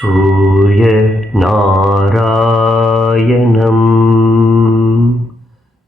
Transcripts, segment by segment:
सूर्यनारायणम्।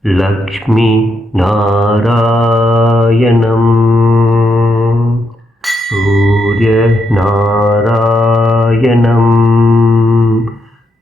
लक्ष्मीनारायणम्। सूर्यनारायणम्।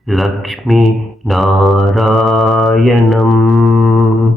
लक्ष्मीनारायणम्।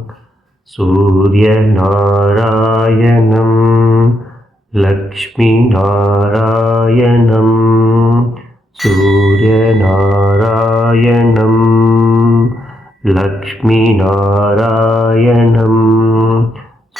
सूर्यनारायणम्। लक्ष्मीनारायणम् सूर्यनारायणं लक्ष्मीनारायणं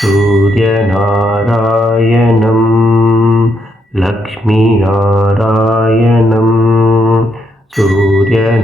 सूर्यनारायणं लक्ष्मीनारायणं सूर्यनारायणं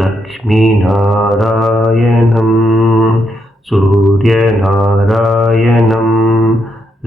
लक्ष्मीनारायणं सूर्यनारायणं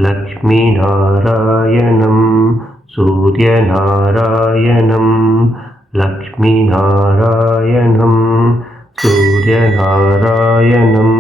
लक्ष्मीनारायणम् सूर्यनारायणं लक्ष्मीनारायणं सूर्यनारायणं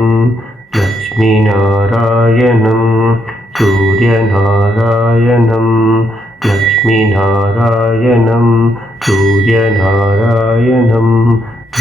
लक्ष्मीनारायणं सूर्यनारायणं लक्ष्मीनारायणं सूर्यनारायणं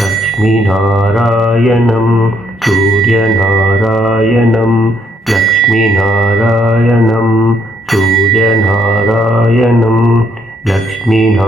लक्ष्मीनारायणं सूर्यनारायणं लक्ष्मीनारायणं सूर्यनारायणं लक्ष्मीनारायणं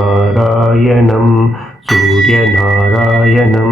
सूर्यनारायणं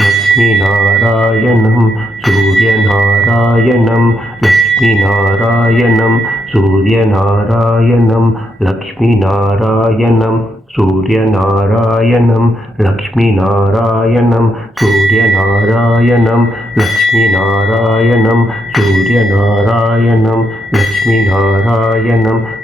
लक्ष्मीनारायणं सूर्यनारायणं लक्ष्मीनारायणं सूर्यनारायणं लक्ष्मीनारायणं సూర్యనారాయణం లక్ష్మీనారాయణం సూర్యనారాయణం లక్ష్మీనారాయణం సూర్యనారాయణం లక్ష్మీనారాయణం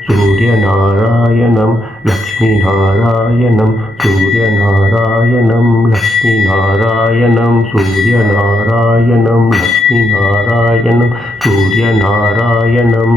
సూర్యనారాయణం లక్ష్మీనారాయణం సూర్యనారాయణం లక్ష్మీనారాయణం సూర్యనారాయణం లక్ష్మీనారాయణం సూర్యనారాయణం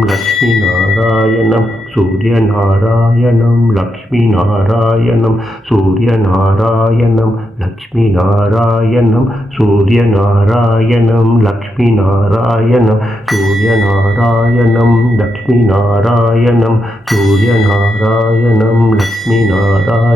சூரியநாராயணம் லக்ஷ்மி நாராயணம் சூரியநாராயணம் லக்ஷ்மி நாராயணம் சூரியநாராயணம் லக்ஷ்மி நாராயணம் சூரியநாராயணம் லக்ஷ்மி நாராயணம் சூரியநாராயணம்.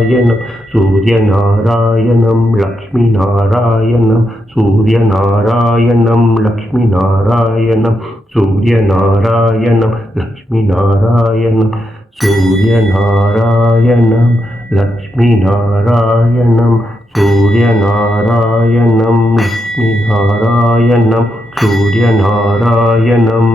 लक्ष्मीनारायणं सूर्यनारायणं लक्ष्मीनारायणं सूर्यनारायणं लक्ष्मीनारायणं सूर्यनारायणं लक्ष्मीनारायणं सूर्यनारायणं लक्ष्मीनारायणं सूर्यनारायणं लक्ष्मीनारायणं सूर्यनारायणं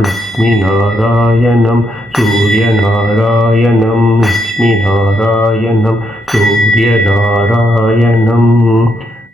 लक्ष्मीनारायणं सूर्यनारायणं, लक्ष्मीनारायणं सूर्यनारायणं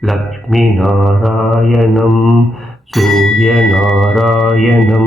लक्ष्मीनारायणं सूर्यनारायणं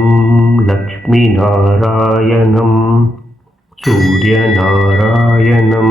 लक्ष्मीनारायणं सूर्यनारायणं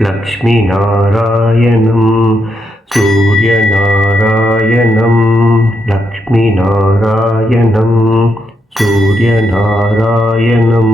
लक्ष्मीनारायणं सूर्यनारायणं लक्ष्मीनारायणं सूर्यनारायणं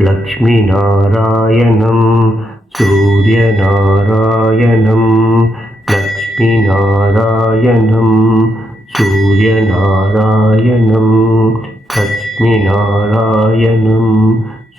लक्ष्मीनारायणं सूर्यनारायणं लक्ष्मीनारायणं सूर्यनारायणं लक्ष्मीनारायणं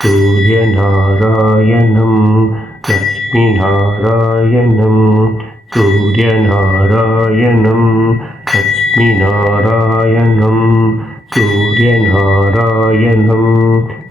सूर्यनारायणं लक्ष्मीनारायणं सूर्यनारायणं लक्ष्मीनारायणं सूर्यनारायणं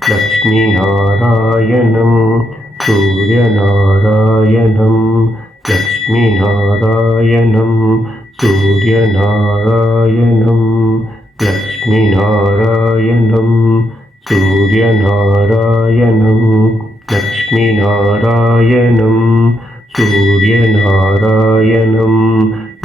लक्ष्मीनारायणं సూర్యనారాయణం లక్ష్మీనారాయణం సూర్యనారాయణం లక్ష్మీనారాయణం సూర్యనారాయణం లక్ష్మీనారాయణం సూర్యనారాయణం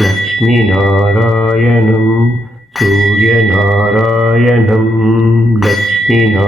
లక్ష్మీనారాయణం సూర్యనారాయణం లక్ష్మీనారాయణం.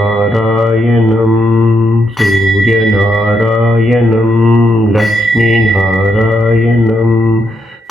ലക്ഷ്മീനാരായണം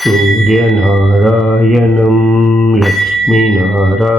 സൂര്യനാരായണം ലക്ഷ്മീനാരായണം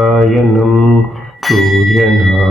സൂര്യനാരായണം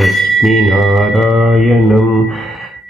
ലക്ഷ്മീനാരായണം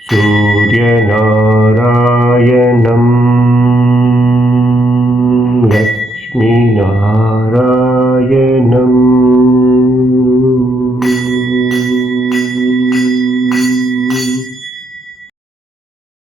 സൂര്യനാരായണം ലക്ഷ്മീനാരായണം